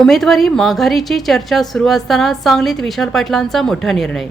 उमेदवारी माघारीची चर्चा सुरू असताना सांगलीत विशाल पाटलांचा मोठा निर्णय.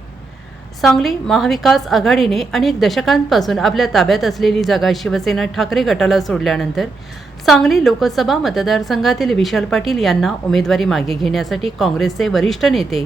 सांगली महाविकास आघाडीने अनेक दशकांपासून आपल्या ताब्यात असलेली जागा शिवसेना ठाकरे गटाला सोडल्यानंतर सांगली लोकसभा मतदारसंघातील विशाल पाटील यांना उमेदवारी मागे घेण्यासाठी काँग्रेसचे वरिष्ठ नेते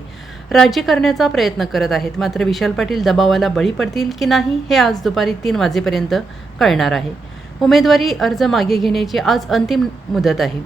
राज्य करण्याचा प्रयत्न करत आहेत. मात्र विशाल पाटील दबावाला बळी पडतील की नाही हे आज दुपारी तीन वाजेपर्यंत कळणार आहे. उमेदवारी अर्ज मागे घेण्याची आज अंतिम मुदत आहे.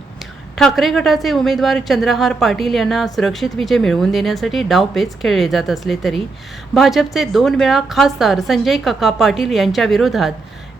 ठाकरे गटाचे उमेदवार चंद्रहार पाटील यांना सुरक्षित विजय मिळवून देण्यासाठी डावपेच खेळले जात असले तरी भाजपचे दोन वेळा खासदार संजय काका पाटील यांच्या विरोधात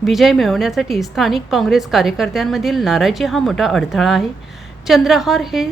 विजय मिळवण्यासाठी स्थानिक काँग्रेस कार्यकर्त्यांमधील नाराजी हा मोठा अडथळा आहे. चंद्रहार हे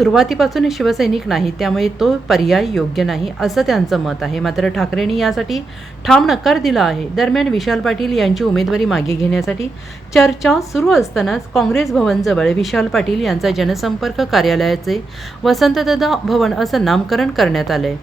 सुरुवातीपासून शिवसैनिक नाही त्यामुळे तो पर्याय योग्य नाही असं त्यांचं मत आहे. मात्र ठाकरेंनी यासाठी ठाम नकार दिला आहे. दरम्यान विशाल पाटील यांची उमेदवारी मागे घेण्यासाठी चर्चा सुरू असतानाच काँग्रेस भवनजवळ विशाल पाटील यांचा जनसंपर्क कार्यालयाचे वसंतदादा भवन असं नामकरण करण्यात आलंय.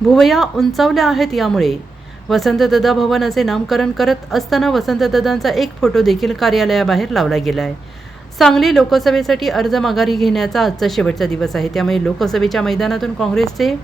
भुवया उंचावल्या आहेत यामुळे. वसंतदादा भवन असे नामकरण करत असताना वसंतदादांचा एक फोटो देखील कार्यालयाबाहेर लावला गेला आहे सांगली लोकसभेसाठी अर्ज माघारी घेण्याचा आजचा शेवटचा दिवस आहे. त्यामुळे लोकसभेच्या मैदानातून काँग्रेसचे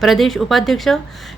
प्रदेश उपाध्यक्ष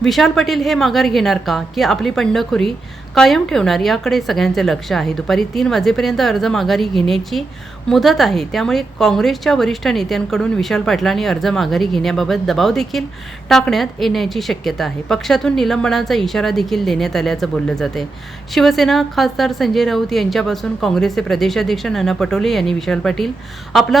विशाल पाटील हे माघार घेणार का? की आपली बंडखोरी कायम ठेवणार? याकडे सगळ्यांचे लक्ष आहे. दुपारी तीन वाजेपर्यंत अर्ज माघारी घेण्याची मुदत आहे. त्यामुळे काँग्रेसच्या वरिष्ठ नेत्यांकडून विशाल पाटलांनी अर्ज माघारी घेण्याबाबत दबाव देखील टाकण्यात येण्याची शक्यता आहे. पक्षातून निलंबनाचा इशारा देखील देण्यात आल्याचं बोललं जाते शिवसेना खासदार संजय राऊत यांच्यापासून काँग्रेसचे प्रदेशाध्यक्ष नाना पटोले यांनी विशाल पाटील आपला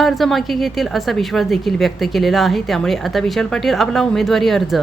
अर्ज मागे घेतील असा विश्वास देखील व्यक्त केलेला आहे. त्यामुळे आता विशाल पाटील आपला उमेदवारी अर्ज.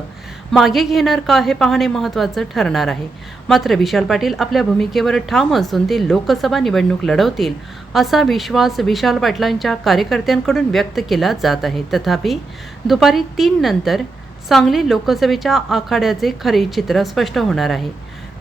मागे घेणार का हे पाहणे महत्त्वाचं ठरणार आहे. मात्र विशाल पाटील आपल्या भूमिकेवर ठाम असून ते लोकसभा निवडणूक लढवतील असा विश्वास विशाल पाटलांच्या कार्यकर्त्यांकडून व्यक्त केला जात आहे. तथापि दुपारी तीन नंतर सांगली लोकसभेच्या आखाड्याचे खरे चित्र स्पष्ट होणार आहे.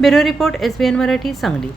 Bureau report S B N Marathi Sangli.